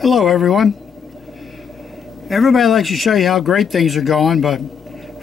Hello everyone. Everybody likes to show you how great things are going, but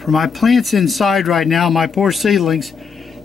for my plants inside right now, my poor seedlings,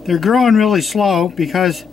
they're growing really slow because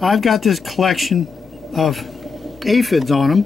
I've got this collection of aphids on them.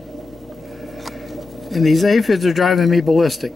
And these aphids are driving me ballistic.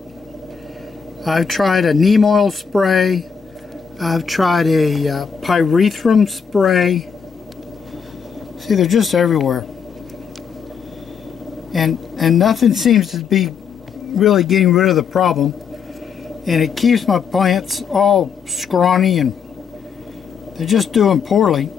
I've tried a neem oil spray. I've tried a uh, pyrethrum spray. See, they're just everywhere and and nothing seems to be really getting rid of the problem. And it keeps my plants all scrawny and they're just doing poorly.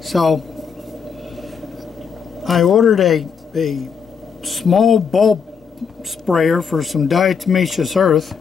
So I ordered a a small bulb sprayer for some diatomaceous earth.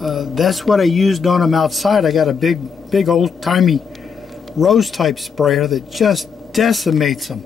Uh, that's what I used on them outside. I got a big big old-timey rose type sprayer that just decimates them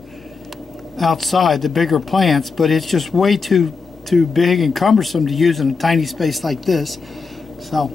outside the bigger plants but it's just way too too big and cumbersome to use in a tiny space like this. So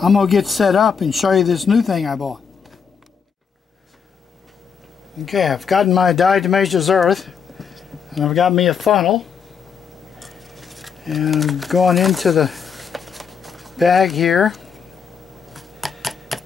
I'm gonna get set up and show you this new thing I bought. Okay I've gotten my diatomaceous earth and I've got me a funnel and going into the bag here.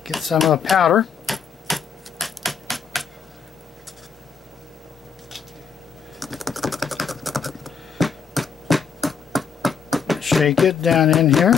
Get some of the powder shake it down in here.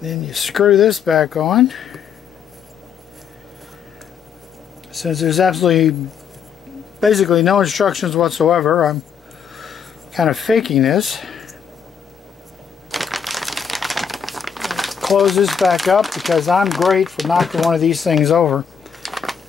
Then you screw this back on. Since there's absolutely basically no instructions whatsoever, I'm kind of faking this. Close this back up because I'm great for knocking one of these things over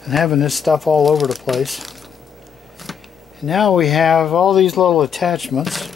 and having this stuff all over the place. Now we have all these little attachments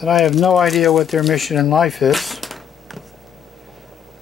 that I have no idea what their mission in life is.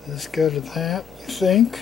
Let's go to that, you think?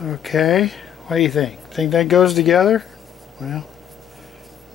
Okay, what do you think? Think that goes together? Well,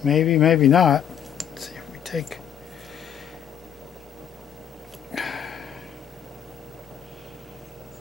maybe, maybe not. Let's see if we take...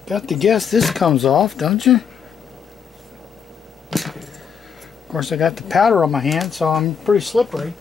Got to guess this comes off, don't you? Of course I got the powder on my hand so I'm pretty slippery.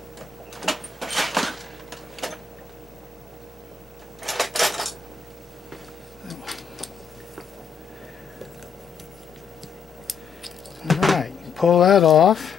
Alright, pull that off.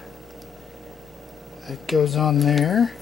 That goes on there.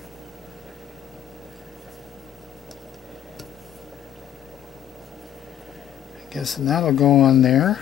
I guess and that'll go on there.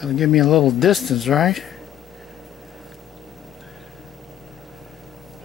That'll give me a little distance, right?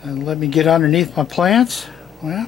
And let me get underneath my plants. Well,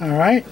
all right.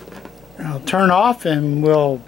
I'll turn off and we'll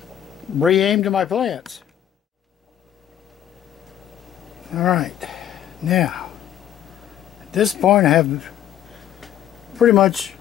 re-aim to my plants. All right. Now, at this point I have pretty much,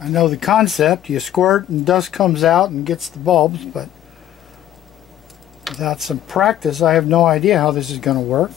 I know the concept. You squirt and dust comes out and gets the bulbs, but Without some practice, I have no idea how this is going to work.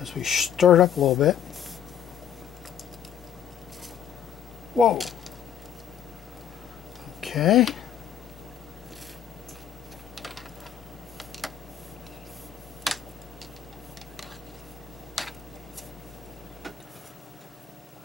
As we stir it up a little bit. Whoa. Okay.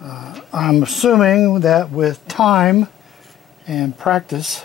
Uh, I'm assuming that with time and practice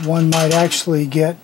one might actually get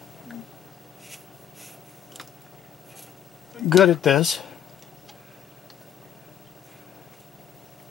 good at this.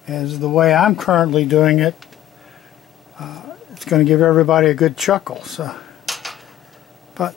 As the way I'm currently doing it uh, it's going to give everybody a good chuckle so. But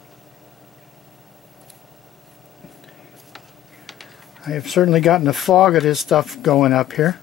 I have certainly gotten a fog of this stuff going up here.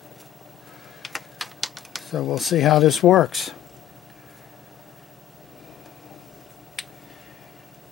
So we'll see how this works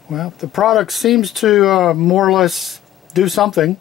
Well, the product seems to uh, more or less do something.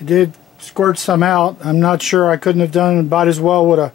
It did squirt some out. I'm not sure I couldn't have done about as well with a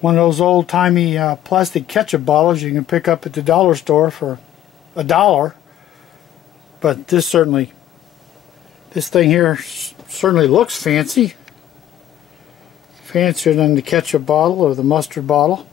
one of those old-timey uh, plastic ketchup bottles you can pick up at the dollar store for a dollar. But this certainly, this thing here certainly looks fancy. fancier than the ketchup bottle or the mustard bottle.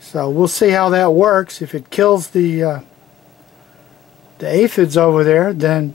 So we'll see how that works. If it kills the uh, the aphids over there, then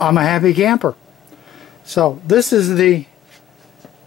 I'm a happy camper. So this is the,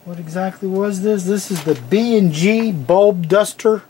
what exactly was this? This is the B&G Bulb Duster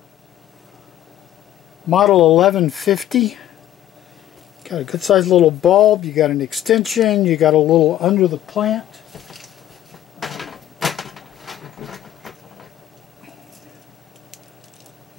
Model 1150. Got a good sized little bulb, you got an extension, you got a little under the plant.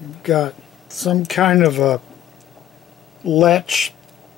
You've got some kind of a latch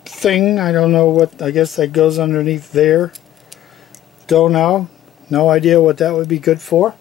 thing. I don't know what, I guess that goes underneath there. Don't know. No idea what that would be good for.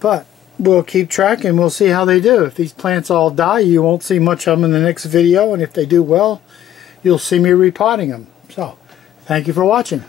But we'll keep tracking. We'll see how they do. If these plants all die, you won't see much of them in the next video. And if they do well, you'll see me repotting them. So, thank you for watching.